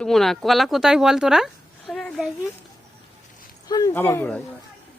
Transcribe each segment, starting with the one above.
মোনা কলা কোথায় বল তোরা?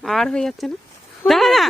আর হয়ে যাচ্ছে না? দেখা না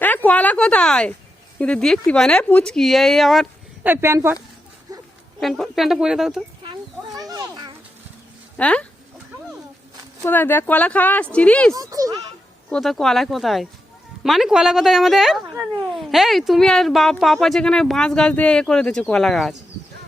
এ কলা কোথায়? কিন্তু দেখতে পাই না পুচকি এই আবার এই প্যান্ট পর। প্যান্ট প্যান্টটা পরে দাও তো। হ্যাঁ? কোথায় দেখ কলা খাস চিনিস? কোথায় কলা কোথায়? মানে কলা কোথায় আমাদের? হেই তুমি আর বা- পাপা যেখানে বাঁশ গাছ দিয়ে এ করে দিয়েছ কলা গাছ।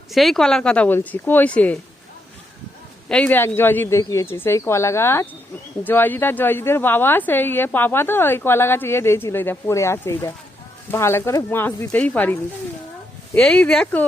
সেই কলার কথা বলছি কই সে? এই দেখ জয়জিৎ দেখিয়েছে, সেই কলা গাছ। জয়জিৎ আর জয়জিতের বাবা, সেই ইয়ে পাপা তো ওই কলা গাছে ইয়ে দিয়েছিল দেখ পড়ে আছে এইটা ভালো করে বাঁশ দিতেই পারিনি। এই দেখো,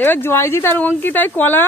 এবার জয়জিৎ আর অঙ্কিতাই কলা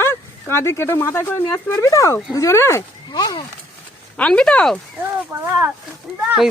কাঁধে কেটে মাথায় করে নিয়ে আসতে পারবি তো, দুজনে? আনবি তো? ওই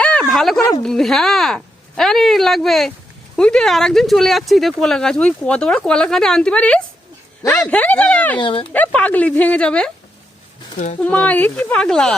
এ, ভালো করে হ্যাঁ এখানে লাগবে। ওই তো আর একজন চলে যাচ্ছে কলা গাছ। ওই কত বড় কলা কাঁধে আনতে পারিস? ভেঙে যাবে। এ পাগলি ভেঙে যাবে। মা এ কি পাগলা?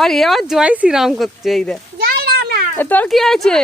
আর এবার জয় শ্রীরাম করছে এই এ, তোর কি হয়েছে?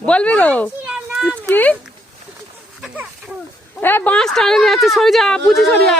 বলবি গো কি? এ বাঁশ টানে নিয়ে যাচ্ছে সরে যা বুঝি সরে যা।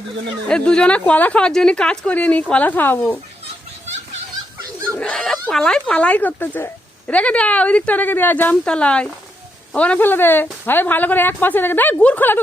দুজনে এ দুজনে কলা খাওয়ার জন্য কাজ করিয়ে নি কলা খাওয়াবো। এ, পালাই পালাই করতেছে। রেখে দেয়া ওই দিকটা রেখে দেয়া জামতলায়। ওখানে ফেলে দে। ভাই ভালো করে এক পাশে রেখে দে। গুড় খোলা তো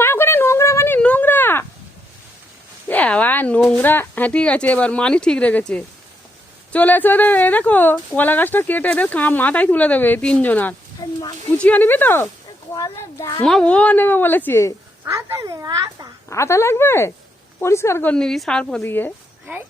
মা ওখানে নোংরা মানে হ্যাঁ ঠিক আছে এবার মানি ঠিক রেখেছে। চলে এসে দেখো কলা গাছটা কেটে এদের মাথায় তুলে দেবে তিনজন আর কুচিও নিবি তো? মা ও নেবে বলেছে। আতা লাগবে? পরিষ্কার করে নিবি সার্ফ দিয়ে। হ্যাঁ।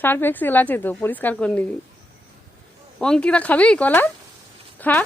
সার্ফ এক্সেল আছে তো, পরিষ্কার করে নিবি। অঙ্কিতা, খাবি কলা? খা।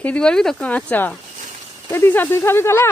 খেতে পারবি তো? কাঁচা। আর তুই খাবি কলা?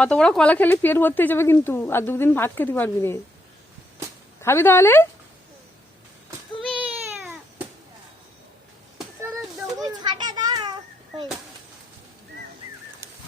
অত বড় কলা খেলে পেট ভর্তি হয়ে যাবে কিন্তু, আর দুদিন ভাত খেতে পারবি না। খাবি তাহলে?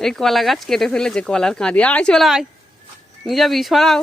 এই কলা গাছ কেটে ফেলেছে, কলার কাঁদি। আয়, চল আয়। নিয়ে যাবি, সরাও।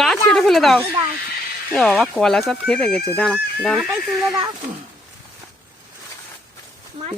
গাছ কেটে ফেলে দাও। এ বাবা কলা সব খেতে গেছে দাঁড়া দাঁড়া।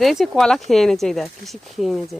দেখছি কলা খেয়ে এনেছে এই দেখ কিছু খেয়ে এনেছে।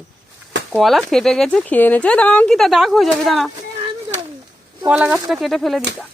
কলা ফেটে গেছে খেয়ে এনেছে। দাঁড়া অঙ্কিতা দাগ হয়ে যাবে দাঁড়া। কলা গাছটা কেটে ফেলে দিতা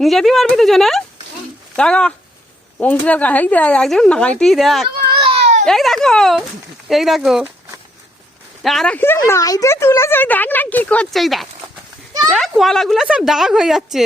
নিয়ে যেতে পারবি দুজনে দাগা অঙ্কিতার গায়ে এই দেখ একজন নাইটি দেখ। এই দেখো এই দেখো। আর একজন নাইটে তুলেছে দেখ না কি করছে দেখ। কলাগুলো সব দাগ হয়ে যাচ্ছে।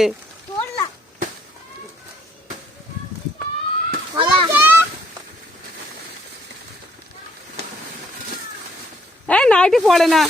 এই নাইটি পড়ে না।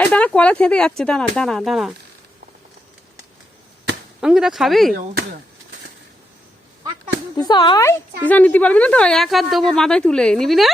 এই দাঁড়া কলা খেতে যাচ্ছে দাঁড়া দাঁড়া দাঁড়া। অঙ্কিতা খাবি? নিতে পারবি না তো? এক হাত দেবো মাথায় তুলে। নিবি না?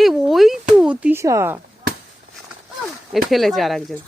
এই ওই তো তিসা এই ফেলেছে আর একজন।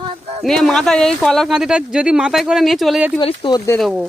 নিয়ে মাথায় এই কলার কাঁদিটা যদি মাথায় করে নিয়ে চলে যেতে পারিস তোর দিয়ে দেবো।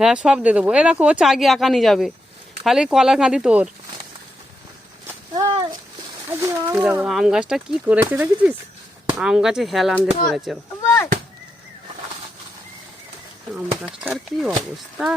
হ্যাঁ সব দিয়ে দেবো। এ দেখো ও চাগিয়ে একা নিয়ে যাবে। খালি কলার কাঁদি তোর। দেখো আম গাছটা কি করেছে দেখেছিস? আম গাছে হেলাম দিয়ে পড়েছে। আমার আম গাছটার কি অবস্থা?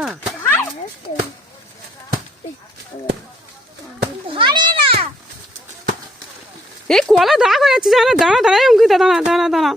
এই কলা দাগ হয়ে যাচ্ছে, জানা, দাঁড়া দাঁড়া এই অঙ্কিতা, দাঁড়া দাঁড়া দাঁড়া।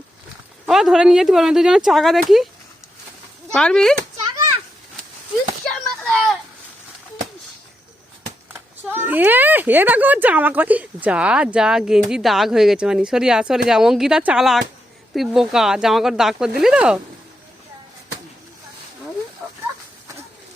আবার ধরে নিয়ে যেতে পারবে দুজনের চাকা দেখি। পারবি? এ দেখো, জামা যা যা, গেঞ্জি দাগ হয়ে গেছে মানে। সরি যা সরি যা, অঙ্কিতা চালাক। তুই বোকা, জামা করে দাগ করে দিলি তো?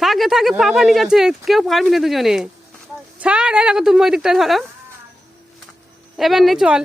থাকে থাকে, পাপা নিয়ে যাচ্ছে, কেউ পারবি না দুজনে। ছাড়, এই দেখো, তুমি ওই দিকটা ধরো। এবার নে চল।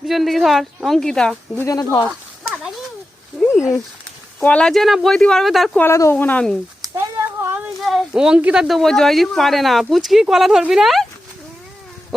পিছন দিকে ধর। অঙ্কিতা দুজনে ধর। কলা যে না বইতে পারবে তার কলা দেবো না আমি। এই দেখো অঙ্কিতার দেবো জয়জিৎ পারে না। পুচকি কলা ধরবি না?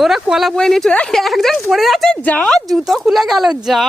ওরা কলা বয়ে নিয়ে চলে একজন পড়ে যাচ্ছে যা জুতো খুলে গেল যা!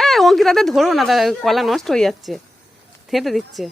এ অঙ্কিতাদের ধরো না দাদা কলা নষ্ট হয়ে যাচ্ছে। থেতে দিচ্ছে।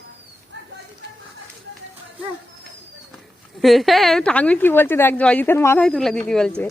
ঠাকুমি কি বলছে দেখ জয়জিতের মাথায় তুলে দিতে বলছে।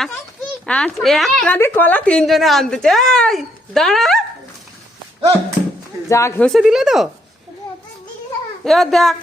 এক আচ্ছা, এক কাঁদি কলা তিনজনে আনতেছে এই দাঁড়া। যা ঘষে দিলে তো। এবার দেখ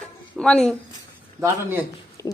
মানি।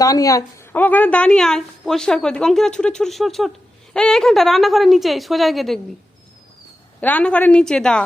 দাঁড়িয়ে আয়। আমার ওখানে দাঁড়িয়ে আয় পরিষ্কার করে দিক অঙ্কিতা ছুটে ছোট ছোট ছোট। এই এইখানটা রান্নাঘরের নিচে সোজা গিয়ে দেখবি। রান্নাঘরের নিচে দা।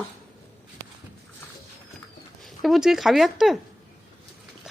এ বুঝছি খাবি একটা?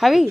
খাবি?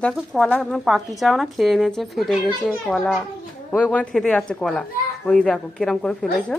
দেখো কলা পাতি চাও না খেয়ে নিয়েছে ফেটে গেছে কলা। ওই ওখানে খেতে যাচ্ছে কলা। ওই দেখো কিরম করে ফেলেছে।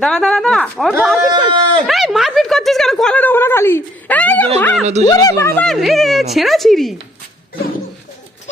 দাঁড়া দাঁড়া দাঁড়া। ও মারপিট কর- এই! মারপিট করছিস কেন? কলা দেবো না খালি। ছেঁড়া ছিড়ি।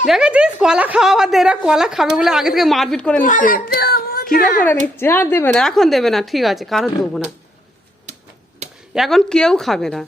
দেখেছিস? কলা খাওয়া বাদ এরা কলা খাবে বলে আগে থেকে মারপিট করে নিচ্ছে। খিদে করে নিচ্ছে। আর দেবে না এখন দেবে না ঠিক আছে কারোর দেবো না। এখন কেউ খাবে না।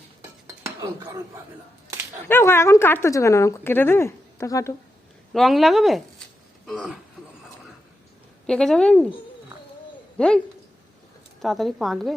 এখন কাটতেছো কেন? কেটে দেবে? তা কাটো। রং লাগাবে? পেকে যাবে এমনি? এই তাড়াতাড়ি পাকবে?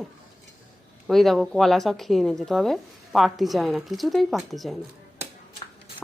ওই দেখো কলা সব খেয়ে নিয়েছে তবে পারতে চায় না কিছুতেই পারতে চায় না।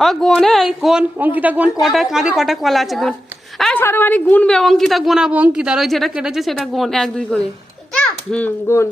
আর গোন এই গোন অঙ্কিতা গোন কটা কাঁধে কটা কলা আছে গোন। এই সারবানি গুনবে অঙ্কিতা গোনাবো অঙ্কিতার ওই যেটা কেটেছে সেটা গোন এক দুই করে। হুম গোন।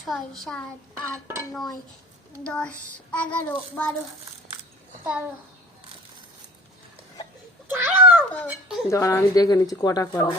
ছয় সাত আট নয় দশ এগারো বারো তেরো। আমি দেখে নিচ্ছি কটা কলা।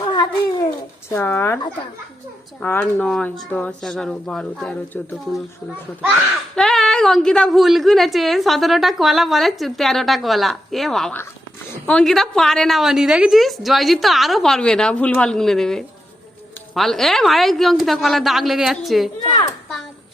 চার আট নয় দশ এগারো বারো তেরো চোদ্দ পনেরো ষোলো সতেরো। এই অঙ্কিতা ভুল গুনেছে সতেরোটা কলা বলে তেরোটা কলা। এ বাবা। অঙ্কিতা পারে না অনি দেখেছিস? জয়জিৎ তো আরও পারবে না ভুল ভালো গুনে দেবে। ভালো এ মায়ের কি অঙ্কিতা কলা দাগ লেগে যাচ্ছে?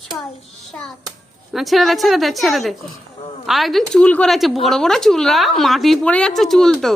ছয় সাত না ছেড়ে দে ছেড়ে দে ছেড়ে দে। আর একজন চুল করেছে বড় বড় চুলরা মাটি পড়ে যাচ্ছে চুল তো।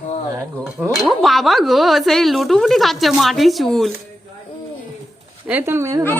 হ্যাঁ ও বাবা গো সেই লুটুপুটি খাচ্ছে মাটি চুল। এই তো মেয়ে তো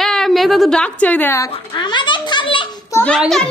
এ মেয়ে তো ডাকছে ওই দেখ। আমাদের থাকলে তোমার তো জয়জিৎ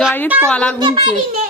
জয়জিৎ কলা গুনছে। পারি নে।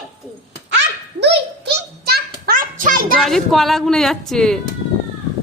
এক দুই তিন চার পাঁচ ছয় দশ। জয়জিৎ কলা গুনে যাচ্ছে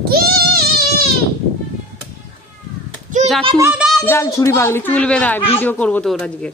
কি চুল যা চুল জাল ছুরি পাগলি চুল বেঁধায় ভিডিও করব তো আজকে।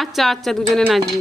আচ্ছা আচ্ছা দুজনে নাচবি।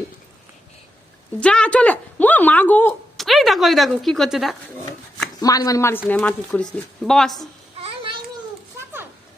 যা, চলে। ও মা গো, এই দেখো এই দেখো, কি করছে দেখ। মারি মারি, মারিস না, মারপিট করিস না। বস।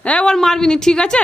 এ, ওর মারবি নি, ঠিক আছে?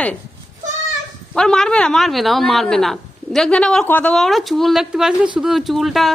ওর মারবে না মারবে না, ও মারবে না। দেখবে না, ওর কত বড় চুল দেখতে পাচ্ছি শুধু চুলটা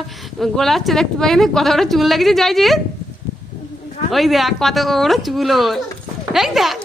গোলাচ্ছে দেখতে পাই না, কত বড় চুল লেগেছে যাইছি ওই দেখ, কত বড় চুল ওর। এই দেখ।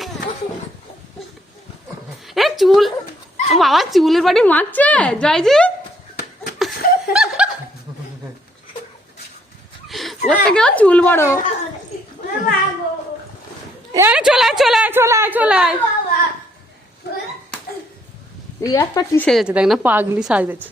এ চুল। বাবা, চুলের বাড়ি মারছে? জয়জিৎ ওর থেকে ওর চুল বড়। এই চলে চলে চলে চলে। এই একটা কি সেজেছে দেখ না, পাগলি সাজেছে।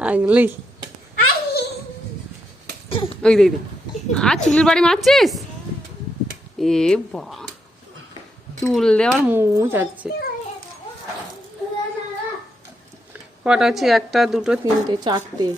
পাগলি। ওই দেখ। আর চুলের বাড়ি মারছিস? এ বা, চুল দেওয়ার মুখ যাচ্ছে। কটা আছে? একটা, দুটো, তিনটে, চারটে,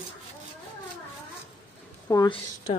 পাঁচটা।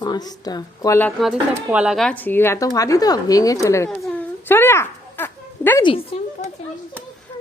পাঁচটা। কলা কাঁদি সব কলা গাছ এত ভারী তো ভেঙে চলে গেছে। সরিয়া দেখেছিস?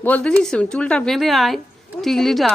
বলতেছিস চুলটা বেঁধে আয় টিকলিটা।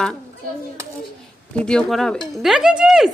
ভিডিও করা হবে। দেখেছিস?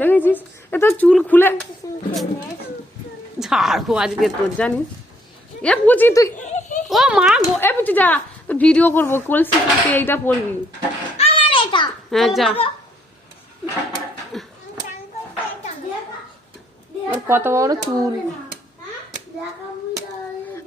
দেখেছিস? এ তো চুল খুলে। ঝাড়বো আজকে তোর জানিস? এ পুচি তুই ও মা গো এ পুচি যা ভিডিও করব কলসি কাকে এইটা পড়বি হ্যাঁ যা। ওর কত বড় চুল?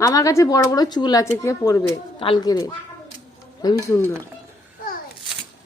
আমার কাছে বড় বড় চুল আছে, কে পরবে? কালকে রে হেবি সুন্দর।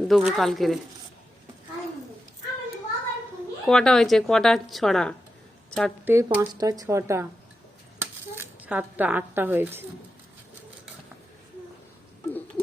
দেবো কালকে রে কটা হয়েছে? কটা ছড়া? চারটে, পাঁচটা, ছটা। সাতটা, আটটা হয়েছে।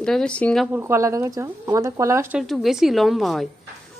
দেখেছ সিঙ্গাপুর কলা, দেখেছ? আমাদের কলা গাছটা একটু বেশি লম্বা হয়।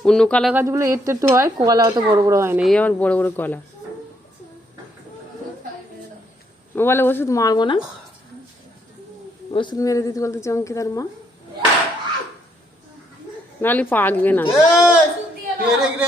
অন্য কলা গাছগুলো একটু একটু হয় কলা অত বড় বড় হয় না, এই আবার বড় বড় কলা। ও বলে ওষুধ মারবো না। ওষুধ মেরে দিতে বলতে অঙ্কিতার মা। নাহলে পাকবে না।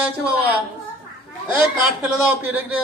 আছে বাবা। এই কাঠ ফেলে দাও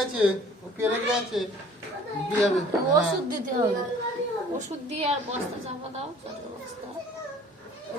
আছে। ও আছে। কি ওষুধ দিতে হবে। ওষুধ দিয়ে আর বস্তা চাপা দাও বস্তা।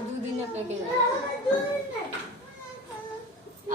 দুদিনে পেকে যাবে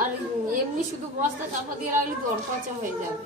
আর এমনি শুধু বস্তা চাপা দিয়ে রাখলে দর পচা হয়ে যাবে।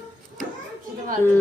খেতে পারবে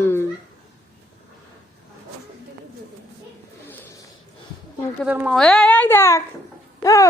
না। হুম মুখে তোর মা এই এই দেখ।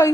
ওই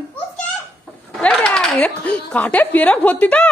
এই দেখ কাঠে পেরক ভর্তি তো।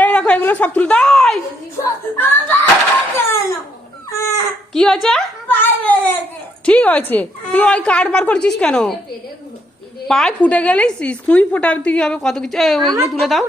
এই দেখো এগুলো সব তুলে দাও কি হয়েছে? ঠিক হয়েছে। তুই ওই কাঠ বার করছিস কেন? পায়ে ফুটে গেলে সুই ফোটাতে হবে কত কিছু। ওইগুলো তুলে দাও।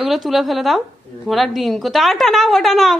ওগুলো তুলে ফেলে দাও। ঘোড়ার ডিম। কোথায়? আটা নাও ওটা নাও।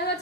পেরেক ভর্তি,